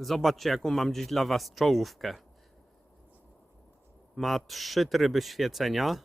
Zobaczcie, jaką mam dziś dla Was czołówkę. Ma trzy tryby świecenia.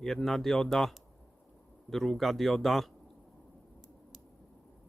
Jedna dioda, druga dioda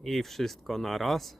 i wszystko naraz.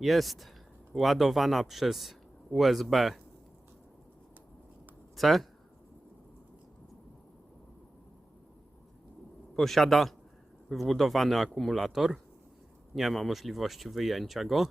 Jest ładowana przez USB Posiada wbudowany akumulator. Nie ma możliwości wyjęcia go.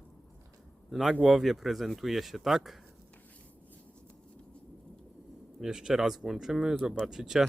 Na głowie prezentuje się tak. Jeszcze raz włączymy, zobaczycie.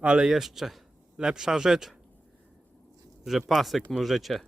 Ale jeszcze lepsza rzecz, że pasek możecie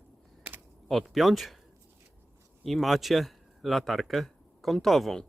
odpiąć i macie latarkę kątową.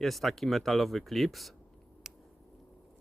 Jest taki metalowy klips.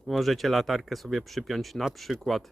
Możecie latarkę sobie przypiąć na przykład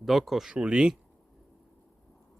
do koszuli,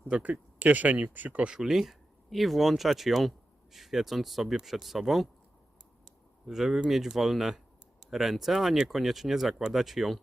do kieszeni przy koszuli i włączać ją świecąc sobie przed sobą, żeby mieć wolne ręce, a niekoniecznie zakładać ją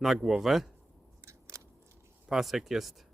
na głowę. Pasek jest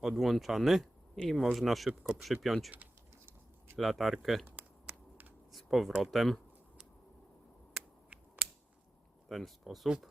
odłączany i można szybko przypiąć latarkę z powrotem w ten sposób.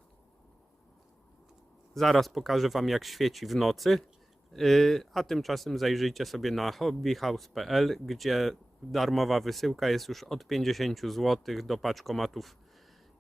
Zaraz pokażę Wam jak świeci w nocy, Yy, a tymczasem zajrzyjcie sobie na hobbyhouse.pl, gdzie darmowa wysyłka jest już od 50 zł do paczkomatów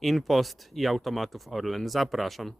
InPost i automatów Orlen. Zapraszam.